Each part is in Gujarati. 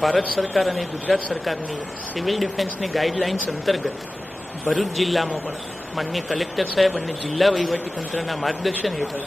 ભારત સરકાર અને ગુજરાત સરકારની સિવિલ ડિફેન્સની ગાઈડલાઇન્સ અંતર્ગત ભરૂચ જિલ્લામાં પણ માન્ય કલેક્ટર સાહેબ અને જિલ્લા વહીવટીતંત્રના માર્ગદર્શન હેઠળ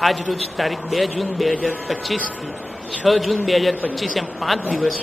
આજ રોજ તારીખ બે જૂન બે હજાર પચીસથી છ જૂન બે હજાર પચીસ એમ પાંચ દિવસ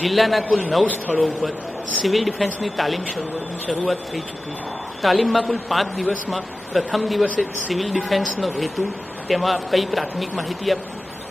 જિલ્લાના કુલ નવ સ્થળો ઉપર સિવિલ ડિફેન્સની તાલીમ શરૂ- શરૂઆત થઈ ચૂકી છે. તાલીમમાં કુલ પાંચ દિવસમાં પ્રથમ દિવસે સિવિલ ડિફેન્સનો હેતુ, તેમાં કઈ પ્રાથમિક માહિતી આપ,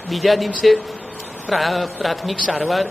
બીજા દિવસે પ્રા- પ્રાથમિક સારવાર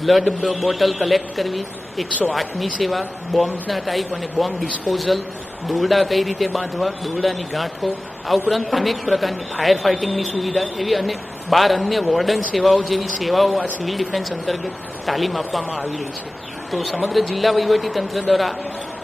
બ્લડ બોટલ કલેક્ટ કરવી, એકસો આઠની સેવા, બોમ્બના ટાઈપ અને બોમ્બ ડિસ્પોઝલ દોરડા કઈ રીતે બાંધવા, દોરડાની ગાંઠો, આ ઉપરાંત અનેક પ્રકારની ફાયર ફાઇટિંગની સુવિધા, એવી અને બાર અન્ય વોર્ડન સેવાઓ જેવી સેવાઓ આ સિવિલ ડિફેન્સ અંતર્ગત તાલીમ આપવામાં આવી રહી છે. તો સમગ્ર જિલ્લા તંત્ર દ્વારા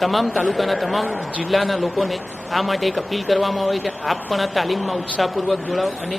તમામ તાલુકાના તમામ જિલ્લાના લોકોને આ માટે એક અપીલ કરવામાં આવે કે આપ પણ આ તાલીમમાં ઉત્સાહપૂર્વક જોડાઓ અને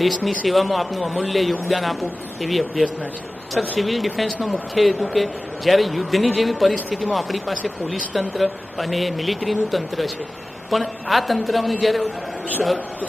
દેશની સેવામાં આપનું અમૂલ્ય યોગદાન આપો. એવી અભ્યર્થના છે. સર, સિવિલ ડિફેન્સનો મુખ્ય હેતુ કે જ્યારે યુદ્ધની જેવી પરિસ્થિતિમાં આપણી પાસે પોલીસ તંત્ર અને મિલિટરીનું તંત્ર છે, પણ આ તંત્રને જ્યારે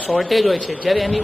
શોર્ટેજ હોય છે, જ્યારે એની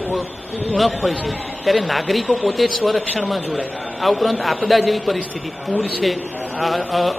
ઉણપ હોય છે, ત્યારે નાગરિકો પોતે જ સ્વરક્ષણમાં જોડાય. આ ઉપરાંત આપદા જેવી પરિસ્થિતિ, પૂર છે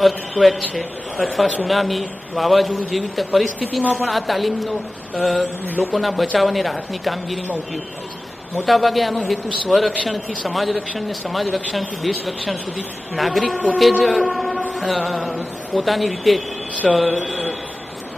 અર્થક્વેક છે, અથવા સુનામી, વાવાઝોડું જેવી પરિસ્થિતિમાં પણ આ તાલીમનો લોકોના બચાવ અને રાહતની કામગીરીમાં ઉપયોગ થાય છે. મોટાભાગે આનો હેતુ સ્વરક્ષણથી સમાજ રક્ષણ ને સમાજ રક્ષણથી દેશ રક્ષણ સુધી નાગરિક પોતે જ પોતાની રીતે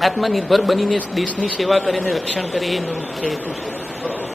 આત્મનિર્ભર બનીને દેશની સેવા કરે અને રક્ષણ કરે એનો મુખ્ય હેતુ છે.